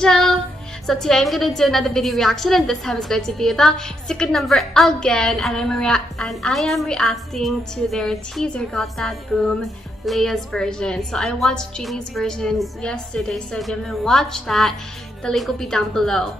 Ciao! So today I'm gonna do another video reaction and this time it's going to be about Secret Number again and I'm and I am reacting to their teaser Got That Boom Léa's version. So I watched Jinny's version yesterday so if you haven't watched that the link will be down below.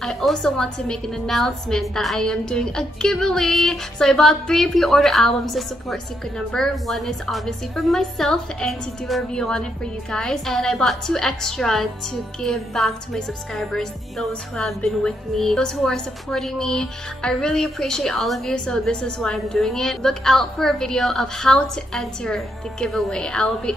I also want to make an announcement that I am doing a giveaway. So I bought three pre-order albums to support Secret Number. One is obviously for myself and to do a review on it for you guys. And I bought two extra to give back to my subscribers, those who have been with me, those who are supporting me. I really appreciate all of you, so this is why I'm doing it. Look out for a video of how to enter the giveaway. I will be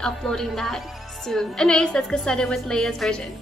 uploading that soon. Anyways, let's get started with Léa's version.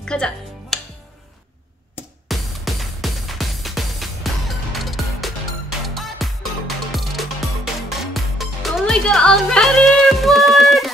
가자! my god, already? What?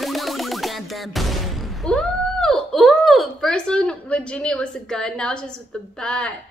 Ooh, ooh. First one with Jinny was a gun, now it's just with the bat.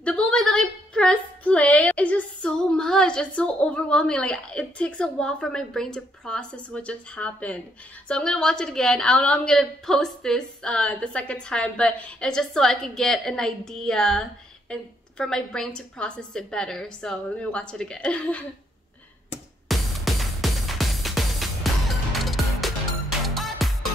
The moment that I press play, it's just so much. It's so overwhelming. Like, it takes a while for my brain to process what just happened. So I'm gonna watch it again. I don't know I'm gonna post this uh, the second time, but it's just so I can get an idea and for my brain to process it better. So let me watch it again.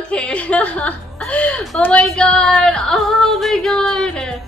okay. oh my god. Oh my god.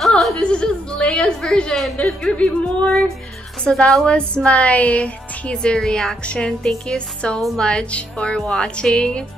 Oh, this is just Léa's version. There's gonna be more. So that was my teaser reaction. Thank you so much for watching.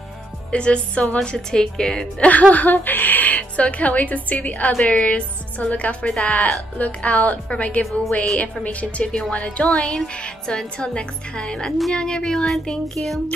It's just so much to take in. so can't wait to see the others. So look out for that. Look out for my giveaway information too if you want to join. So until next time, 안녕 everyone. Thank you.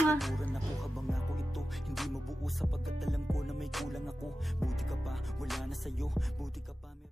ako Buti ka pa, wala na sa'yo. Buti ka pa